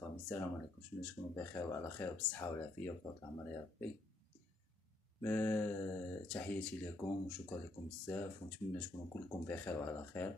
فامي السلام عليكم نتمنى تكونوا بخير وعلى خير بالصحة والعافية وطول العمر يا ربي آه، تحياتي لكم وشكرا لكم بزاف ونتمنى تكونوا كلكم بخير وعلى خير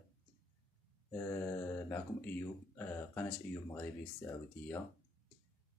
آه، معكم ايوب آه، قناة ايوب مغربي السعودية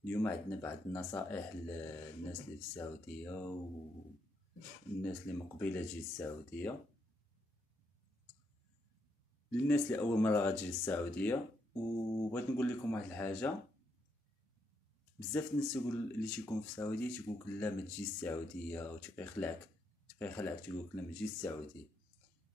اليوم عندنا بعض النصائح للناس اللي في السعودية والناس اللي مقبلة تجي السعودية للناس اللي اول مرة غتجي للسعودية وبغيت نقول لكم واحد الحاجة بزاف الناس يقول اللي تيكون في السعودية تيقول لك لا ما تجي السعودية وتبقى يخلعك تبقى يخلعك تيقول لك لا ما تجي السعودية.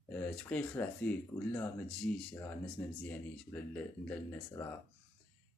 أه تبقى يخلع فيك ولا ما تجيش راه الناس ما مزيانيش ولا لا الناس راه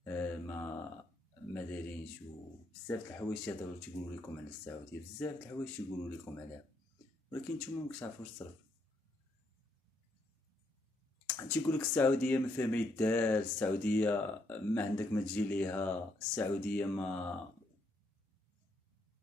أه ما ما دايرينش. وبزاف الحوايج تيهضروا تيقولوا لكم على السعودية بزاف الحوايج تيقولوا لكم عليها. ولكن نتوما مكتعرفوش الصرف تيقول لك السعودية ما فيها ما يدار السعودية ما عندك ما تجي ليها السعودية ما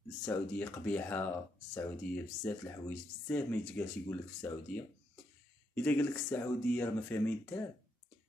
السعودية قبيحة السعودية بزاف الحوايج بزاف ما يتقالش يقول لك في السعودية. إذا قال لك السعودية راه ما فيها ما يدار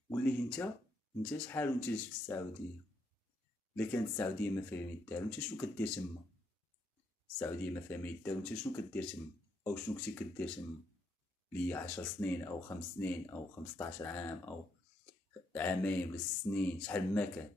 قول ليه أنت؟ أنت شحال وأنت في السعودية؟ إلا كانت السعودية ما فيها ما يدار أنت شنو كدير تما؟ السعودية ما فيها ما يدار وانت شنو كدير تما؟ أو شنو كنتي كدير تما؟ لي عشر سنين أو خمس سنين أو خمسطاش عام أو عامين ولا سنين شحال ما كان.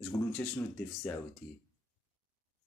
تقولوا انت شنو دير في السعوديه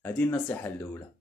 هذه النصيحة الأولى.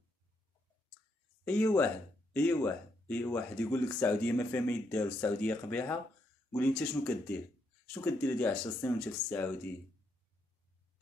أي واحد أي واحد أي واحد يقول لك السعودية ما فيها ما يدار والسعوديه قبيحة قول لي انت شنو كدير؟ شنو كدير هادي عشر سنين وانت في السعودية؟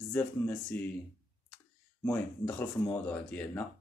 بزاف الناس المهم ندخلوا في الموضوع ديالنا.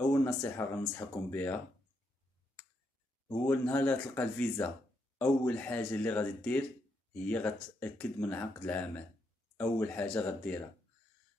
أول نصيحة غنصحكم بها هو النهار اللي تلقى الفيزا. أول حاجة اللي غادي دير هي غتأكد من عقد العمل. أول حاجة غديرها.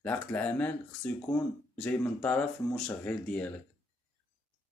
العقد العمل خصو يكون جاي من طرف المشغل ديالك.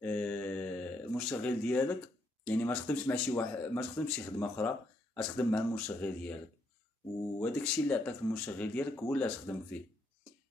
آه، المشغل ديالك يعني ما تخدمش مع شي واحد ما تخدمش شي خدمة أخرى غتخدم مع المشغل ديالك. وهداك الشيء اللي عطاك المشغل ديالك هو اللي تخدم فيه.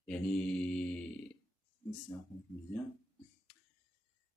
يعني مزيان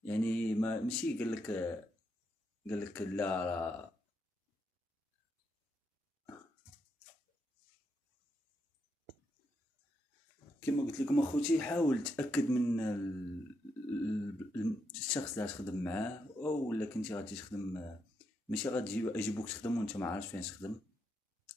يعني ما ماشي قال لك قال لك لا راه كما قلت لكم أخوتي حاول تأكد من الشخص اللي غتخدم معاه أو ولا كنتي غادي تخدم ماشي غادي يجيبوك تخدم وانت ما عارفش فين تخدم.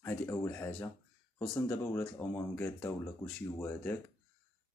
هذه أول حاجة. خصوصا دابا ولات الأمور مقاده ولا كلشي هو هذاك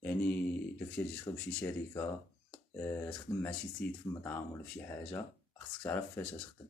يعني إلا كنتي تخدم في شي شركة أه تخدم مع شي سيد في المطعم ولا في شي حاجة. خصك تعرف فاش تخدم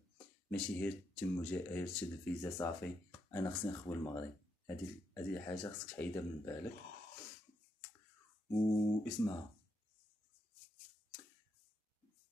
ماشي غير تم غير تشد الفيزا صافي أنا خصني نخوي المغرب. هذه هذه حاجة خصك تحيدها من بالك. واسمها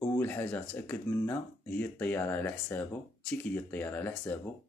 أول حاجة تأكد منها هي الطيارة على حسابه. تيكي ديال الطيارة على حسابه.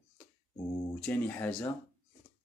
وثاني حاجة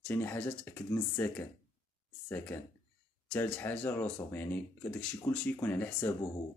ثاني حاجة تأكد من السكن. السكن. ثالث حاجة الرسوم. يعني داكشي كلشي يكون على حسابه هو.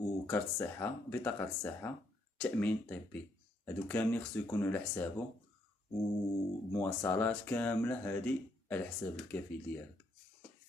وكارت الصحة بطاقة الصحة تأمين طبي. هادو كاملين خصو يكونوا على حسابه ومواصلات كاملة هذه على حساب الكفيل ديالك.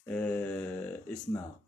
آه اسمها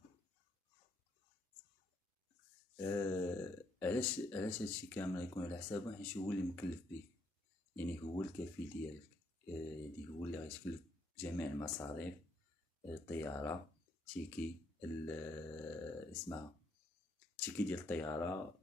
آه علاش علاش هادشي كامل يكون على حسابه حيت هو اللي مكلف بيه. يعني هو الكفيل ديالك. آه يعني هو اللي غيتكلف جميع المصاريف الطيارة تيكي اسمها التيكي ديال الطيارة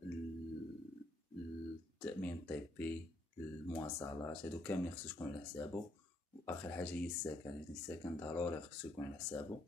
التأمين الطبي المواصلات هادو كاملين خصو تكون على حسابو. وآخر حاجة هي السكن يعني السكن ضروري خصو يكون على حسابو.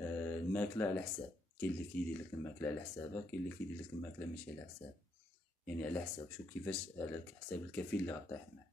آه الماكلة على حساب. كاين اللي كيدير لك الماكلة على حسابه كاين اللي كيدير لك الماكلة ماشي على حساب. يعني على حساب. شوف كيفاش على حساب الكفيل اللي غطيح معاه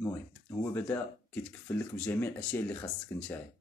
المهم هو بدأ كيتكفل لك بجميع الأشياء اللي خاصك نتايا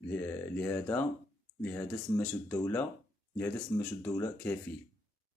لهذا لهذا سماتو الدولة لهذا سماتو الدولة كفيل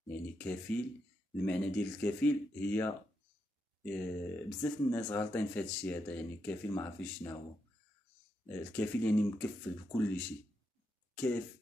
يعني كفيل المعنى ديال الكفيل هي آه، بزاف الناس غالطين في هذا الشيء هذا. يعني الكفيل ما عارفين شنو هو. آه، الكفيل يعني مكفل بكل شيء. كيف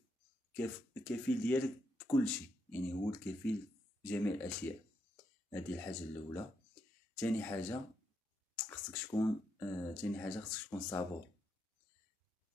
كيف الكفيل ديالك بكل شيء. يعني هو الكفيل جميع الأشياء. هذه الحاجة الأولى. ثاني حاجة خصك تكون آه حاجة خصك تكون صابور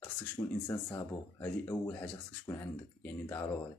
خصك تكون إنسان صابور هذه أول حاجة خصك تكون عندك يعني ضروري.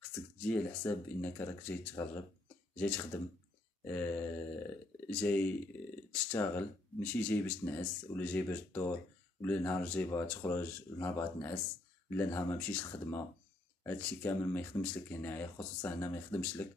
خصك تجي على حساب إنك راك جاي تغرب جاي تخدم آه، جاي تشتغل. ماشي جاي باش تنعس ولا جاي باش تدور ولا نهار جاي باغا تخرج نهار باغا تنعس ولا نهار ما مشيش الخدمة. هادشي كامل ما يخدمش لك هنايا خصوصا هنا ما يخدمش لك.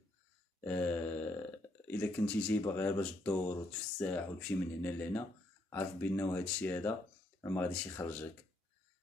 آه الا كنتي جاي باغي غير باش تدور وتفسح وتمشي من هنا لهنا عارف بأنه هادشي هذا ما غاديش يخرجك.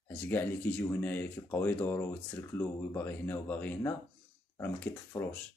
حيت كاع اللي كيجيو هنايا كيبقاو يدورو ويتسركلو وباغي هنا وباغي هنا راه ما كيطفروش.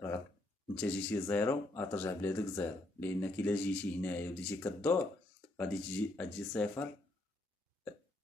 راه انت جيتي zéro غترجع بلادك zéro. لأنك إلا جيتي هنايا وبديتي كدور غادي تجي تجي صفر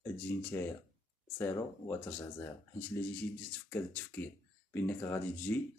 تجي نتايا zéro وغترجع zéro. حيت إلا جيتي بديت تفكر التفكير بأنك غادي تجي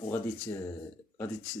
وغادي ت... غادي ت...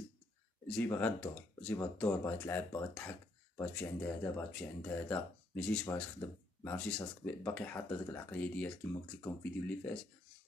جي باغا الدور جي باغا الدور باغي تلعب باغي تضحك باغي تمشي عند هذا باغي تمشي عند هذا. ما جيش باغي تخدم. ما عرفتيش راسك باقي حاط هذيك العقلية ديالك كيما قلت لكم في الفيديو اللي فات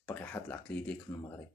باقي حاط العقلية ديالك في المغرب.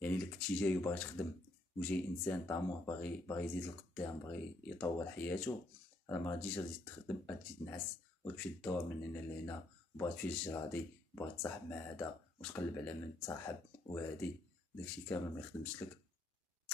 يعني الا كنتي جاي وباغي تخدم وجاي إنسان طموح باغي باغي يزيد لقدام باغي يطور حياته. راه ما غاديش غادي تخدم غادي تنعس وتمشي تدور من هنا لهنا. باغي تمشي للجرادي باغي تصاحب مع هذا وتقلب على من تصاحب وهادي. داكشي كامل ما يخدمش لك.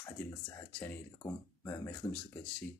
هادي النصيحة الثانية لكم ما, ما يخدمش لك هادشي.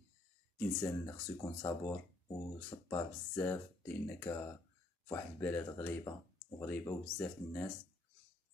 الانسان خصو يكون صبور. وصبار بزاف لانك فواحد البلد غريبة وغريبة وبزاف الناس.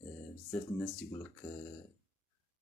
آه، بزاف الناس تيقولك آه،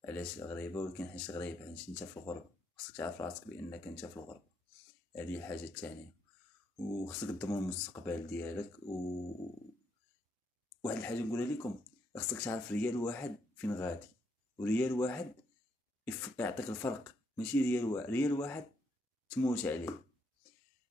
علاش غريبة؟ ولكن حيت غريبه حيت انت في الغربه خصك تعرف راسك بأنك انت في الغربه هذه الحاجة الثانية وخصك تضمن المستقبل ديالك. و واحد الحاجة نقولها لكم خصك تعرف ريال واحد فين غادي. وريال واحد يعطيك الفرق. ماشي ريال واحد ريال واحد تموت عليه.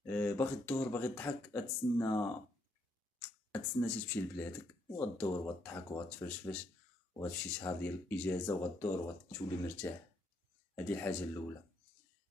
باغي تدور باغي تضحك أتسنى أتسنى تمشي لبلادك. وغدور وغضحك وغتفرشفش وغتمشي شهر ديال الإجازة وغدور وغتولي مرتاح. هذه الحاجة الأولى.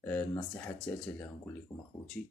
أه النصيحة الثالثة اللي غنقول لكم أخوتي.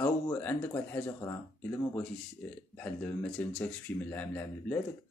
أو عندك واحد الحاجة أخرى؟ إلا ما بغيتيش آه، بحال دابا مثلا أنت تمشي من العام لعام لبلادك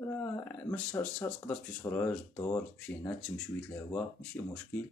راه من شهر لشهر تقدر تمشي تخرج دور تمشي هنا تشم شوية الهواء ماشي مشكل.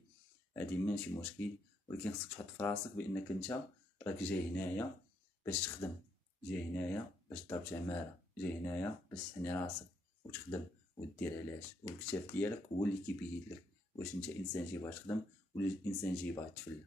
هادي ماشي مشكل. ولكن خصك تحط في راسك بأنك أنت راك جاي هنايا باش تخدم جاي هنايا باش تضرب عماله جاي هنايا باش تحني راسك وتخدم ودير علاش والكتاف ديالك هو اللي كيبين لك واش أنت إنسان جاي باغي تخدم ولا إنسان جاي باغي تفلى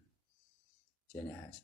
ثاني حاجة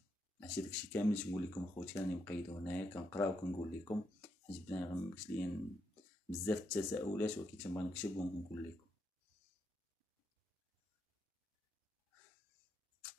هادشي داكشي كامل تنقول لكم أخوتي راني مقيد هنايا كنقرا وكنقول لكم. حيت غنمكس ليا بزاف التساؤلات ولكن تنبغي نكتب ونقول لكم.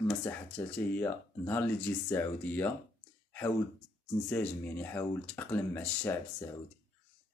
النصيحة الثالثة هي نهار اللي تجي السعودية. حاول تنسجم يعني حاول تأقلم مع الشعب السعودي.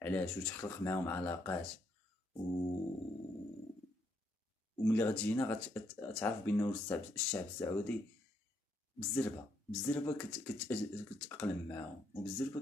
علاش؟ وتخلق معاهم علاقات. و وملي غتجي هنا غتعرف بانه الشعب السعودي بالزربه بالزربه كتأقلم معاهم. وبالزربه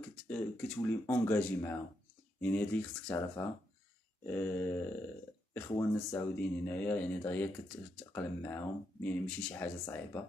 كتولي اونجاجي معاهم. يعني هذه خصك تعرفها. آه إخواننا السعوديين هنايا يعني دغيا كتأقلم معاهم يعني ماشي شي حاجة صعيبة.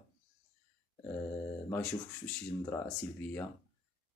آه ما يشوفكش شي نظره سلبية.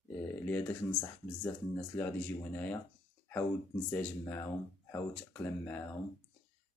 لهذا كنصحك بزاف الناس اللي غادي يجيو هنايا حاول تنسجم معاهم حاول تأقلم معاهم.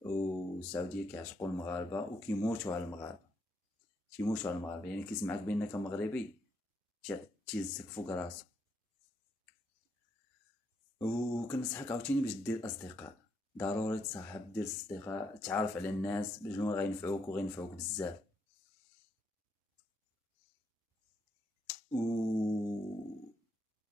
والسعودية كيعشقوا المغاربة وكيموتوا على المغاربة. تيموتوا على المغاربة يعني كيسمعك بأنك مغربي تيزك فوق راسو وكنصحك عاوتاني باش دير أصدقاء. ضروري تصاحب دير اصدقاء تعرف على الناس هما غينفعوك وغينفعوك بزاف. و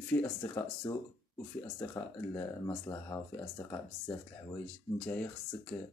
في أصدقاء سوء وفي أصدقاء المصلحة وفي أصدقاء بزاف الحوايج. نتايا خصك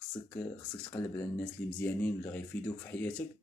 خصك خصك تقلب على الناس اللي مزيانين اللي غيفيدوك في حياتك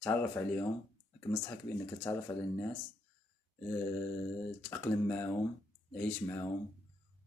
تعرف عليهم. كنصحك بأنك تعرف على الناس أه، تأقلم معهم عيش معهم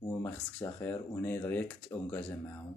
وما يخصكش خير وهنا دغيا كتونكاجا معهم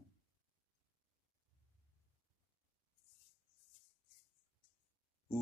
و...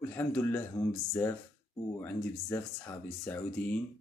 والحمد لله هم بزاف وعندي بزاف صحابي السعوديين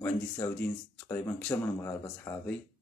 وعندي سعوديين تقريبا كثر من المغاربة صحابي.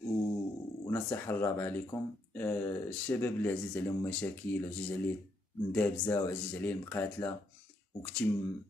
ونصيحة الرابعة لكم آه، الشباب اللي عزيز عليهم مشاكل عزيز عليه مدابزة وعزيز عليه المقاتلة وكنتي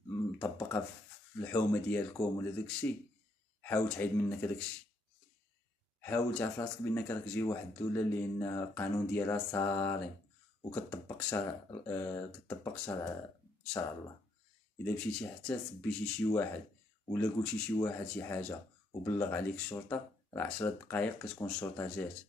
مطبقة في الحومة ديالكم ولا داكشي حاول تعيد منك داكشي. حاول تعرف راسك بانك راك جاي واحد الدولة اللي القانون ديالها صارم وكتطبق شرع آه كتطبق شرع شرع الله. إذا مشيتي حتى سبيتي شي واحد ولا قلتي شي واحد شي حاجة وبلغ عليك الشرطة راه عشرة دقائق كتكون الشرطة جات.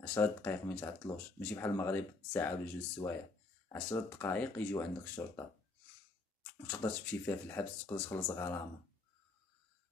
عشرة دقائق ما يتعطلوش. ماشي بحال المغرب ساعة ولا جوج سوايع. عشرة دقائق يجيو عندك الشرطة. وتقدر تمشي فيها في الحبس تقدر تخلص غرامة.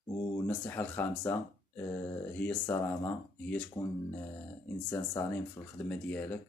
والنصيحة الخامسة آه، هي الصرامة. هي تكون آه، إنسان صارم في الخدمة ديالك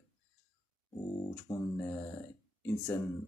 وتكون آه، إنسان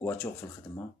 واثق في الخدمة.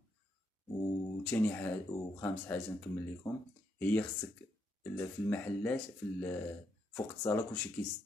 وتاني حاجة وخامس حاجة نكمل لكم هي خصك في المحلات في فوق الصالة كلشي كيسد.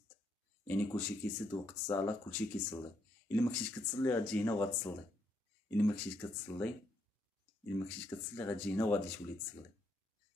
يعني كلشي كيسد وقت الصلاة كلشي كيصلي. إلا ما كنتيش كتصلي غتجي هنا وغتصلي. إلا ما كنتيش كتصلي إلا ما كنتيش كتصلي غتجي هنا وغادي تولي تصلي.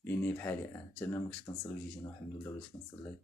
لأني بحالي أنا حتى أنا ما كنتش كنصلي وجيت هنا والحمد لله وليت كنصلي.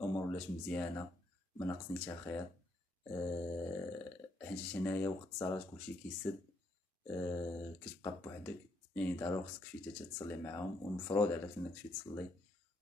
الأمور ولات مزيانة ما ناقصني حتى خير. أه حيت هنايا وقت الصلاة كلشي كيسد. أه كتبقى بوحدك. يعني ضروري خصك شي تصلي معاهم والمفروض عليك انك تمشي تصلي.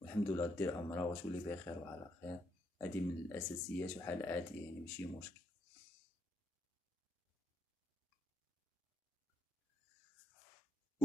والحمد لله دير عمرة وتولي بخير وعلى خير. هذه من الأساسيات وحال عادي يعني ماشي مشكل.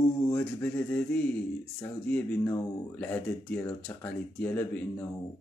وهاد البلد هادي السعودية بأنه العادات ديالها والتقاليد ديالها بأنه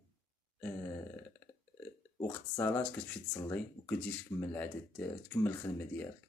آه وقت الصلاة كتمشي تصلي وكتجي تكمل العادات تكمل الخدمة ديالك.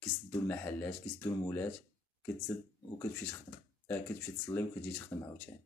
كيسدو المحلات كيسدو المولات كتسد وكتمشي تخدم آه كتمشي تصلي وكتجي تخدم عاوتاني.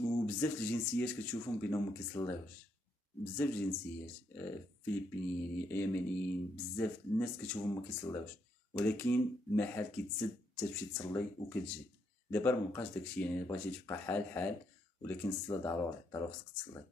وبزاف الجنسيات كتشوفهم بأنهم ما كيصليوش. بزاف الجنسيات آه فلبينيين يمنيين بزاف الناس كتشوفهم ما كيصليوش. ولكن المحل كيتسد تمشي تصلي وكتجي. دابا ما بقاش داكشي يعني بغيتي تبقى حال حال ولكن الصلاة ضروري ضروري خصك تصلي.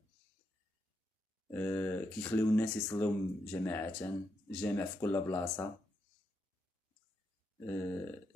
أه كيخليو الناس يصليو جماعة جامع في كل بلاصة. أه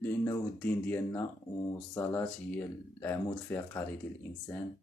لأنه الدين ديالنا والصلاة هي العمود الفقري ديال الإنسان.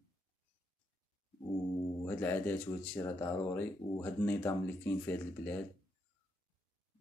وهاد العادات وهاد الشي راه ضروري وهاد النظام اللي كاين في هاد البلاد.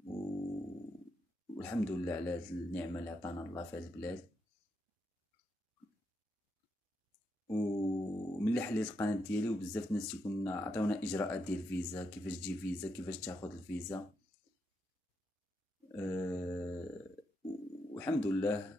و... والحمد لله على هاد النعمة اللي عطانا الله في هاد البلاد. ومن اللي حليت القناة ديالي وبزاف الناس تيقولنا عطيونا إجراءات ديال الفيزا كيفاش تجي فيزا كيفاش تاخد الفيزا. أه والحمد لله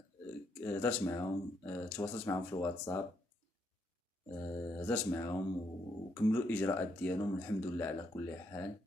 هدرت معاهم أه تواصلت معاهم في الواتساب أه هدرت معاهم وكملوا الإجراءات ديالهم الحمد لله على كل حال.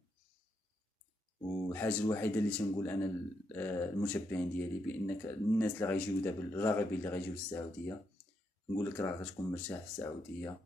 والحاجة الوحيدة اللي تنقول أنا آه، المتابعين ديالي بأنك الناس اللي غيجيو دابا الراغبين اللي غيجيو للسعودية نقول لك راه غتكون مرتاح في السعودية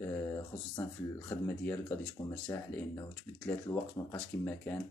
آه، خصوصا في الخدمة ديالك غادي تكون مرتاح لأنه تبدلات الوقت ما بقاش كما كان.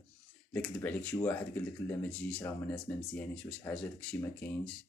إلا كذب عليك شي واحد قال لك لا ما تجيش راه الناس ما مزيانينش واش حاجة داكشي ما كاينش.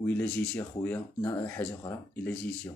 وإلا جيتي أخويا حاجة أخرى إلا جيتي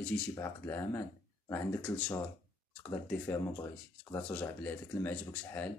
جيتي بعقد العمل راه عندك 3 شهور تقدر دير فيها ما بغيتي تقدر ترجع بلادك لما عجبك شحال.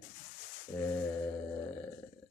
آه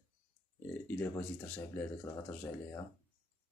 إلا بغيتي ترجع بلادك راه غترجع ليها.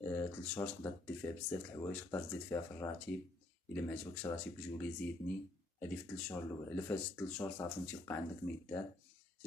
آه ثلاث شهور تقدر دير فيها بزاف الحوايج تقدر تزيد فيها في الراتب. إلا ما عجبكش الراتب جولي زيدني. هذه في ثلاث شهور الاولى الا فاتت ثلاث شهور صافي انت تبقى عندك ميدان.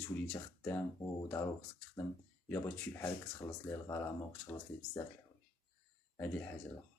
تولي انت خدام وضروري خصك تخدم. إلا بغيت شي بحالك كتخلص ليه الغرامة وكتخلص ليه بزاف الحوايج. هذه الحاجة الأخرى.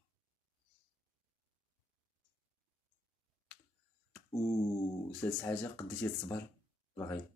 وسادس حاجة قديتي تصبر؟ راه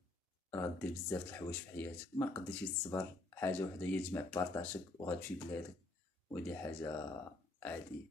راه دير بزاف الحوايج في حياتك. ما قديتي تصبر حاجة وحدة هي تجمع بارطاشك وغتمشي بلادك. ودي حاجة عادية.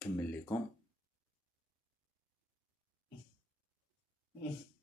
كمل لكم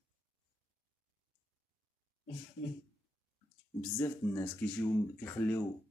بزاف الناس كيجيو كيخليو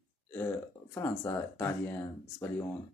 فرنسا إيطاليان اسبانيون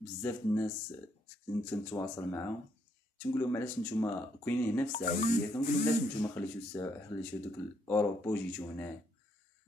بزاف الناس كنت معاهم. تنقول لهم علاش نتوما كاينين هنا في السعودية؟ كنقول لهم علاش نتوما خليتو خليتو دوك أوروبا وجيتو هنايا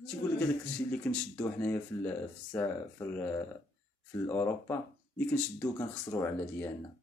تيقول لك هذاك الشيء اللي كنشدوه حنايا في في الساعة في في أوروبا اللي كنشدوه كنخسروا على ديالنا.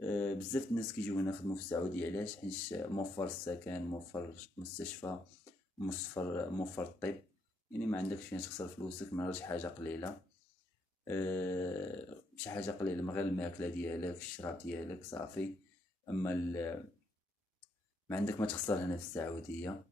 أه بزاف الناس كيجيو هنا يخدموا في السعودية. علاش؟ حيت موفر السكن موفر المستشفى موفر موفر الطب. يعني ما عندكش فين تخسر فلوسك من شي حاجة قليلة. أه شي حاجة قليلة من غير الماكلة ديالك الشراب ديالك صافي. أما ما عندك ما تخسر هنا في السعودية.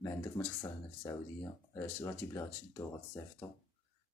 ما عندك ما تخسر هنا في السعودية. الراتب اللي غتشدو غتصيفطو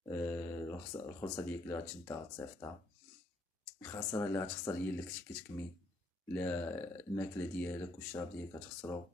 أه الخلصة ديالك اللي غتشدها غتصيفطها الخساره اللي غتخسر هي اللي كنتي كتكمي الماكلة ديالك والشراب ديالك غتخسرو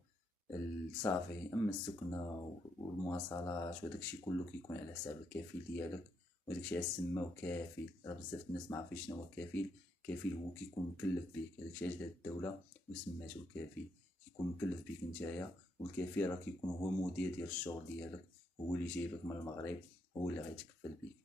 صافي أما السكنة والمواصلات وداك الشيء كله كيكون على حساب الكفيل ديالك وداك الشيء سماو كافل راه بزاف الناس ما عارفين شنو هو كفيل كفيل هو كيكون مكلف بيك. هذاك الشيء جات الدولة وسماتو كفيل كيكون مكلف بيك نتايا والكفيل راه كيكون هو مدير ديال الشغل ديالك. هو اللي جايبك من المغرب هو اللي غيتكفل بيك.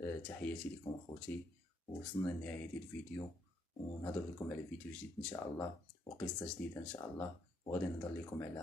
أه تحياتي لكم أخوتي. وصلنا لنهاية ديال الفيديو. ونهضر لكم على فيديو جديد إن شاء الله وقصة جديدة إن شاء الله. وغادي نهضر لكم على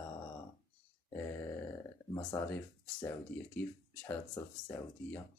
آه، المصاريف في السعودية. كيف؟ شحال تصرف في السعودية؟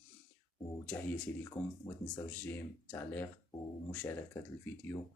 وتحياتي لكم وما تنساوش جيم تعليق ومشاركة الفيديو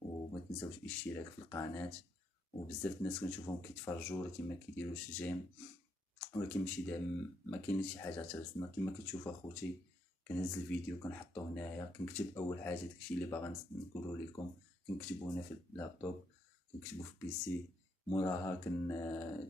وما تنساوش الاشتراك في القناة. وبزاف الناس كنشوفهم كيتفرجوا ولكن ما كيديروش جيم ولكن ماشي دائما ما كاينش شي حاجة ترسنا كما كتشوف اخوتي كنهز الفيديو كنحطو هنايا. كنكتب أول حاجة داكشي اللي باغا نقولو لكم كنكتبو هنا في اللابتوب كنكتبو في بيسي موراها كن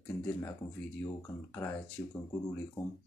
كندير معكم فيديو كنقرا هادشي وكنقولو لكم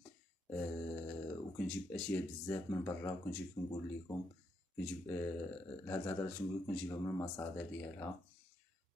أه وكنجيب أشياء بزاف من برا وكنجي كنقول لكم كنجيب أه هاد الهضرة تنقول كنجيبها من المصادر ديالها.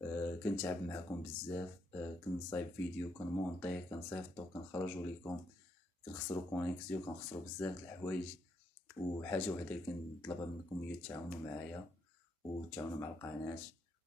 أه كنتعب معكم بزاف. أه كنصايب فيديو كنمونطيه كنصيفطو كنخرجو لكم كنخسرو connexion كنخسرو بزاف د الحوايج. وحاجة وحدة كنطلبها منكم هي تتعاونوا معايا وتعاونوا مع القناة.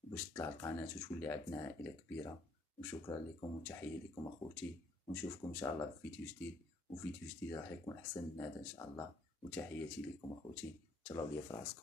باش تطلع القناة وتولي عندنا عائلة كبيرة. وشكرا لكم وتحية لكم أخوتي. ونشوفكم إن شاء الله في فيديو جديد. وفيديو جديد راح يكون أحسن من هذا إن شاء الله. وتحياتي لكم أخوتي. تهلاو ليا في راسكم.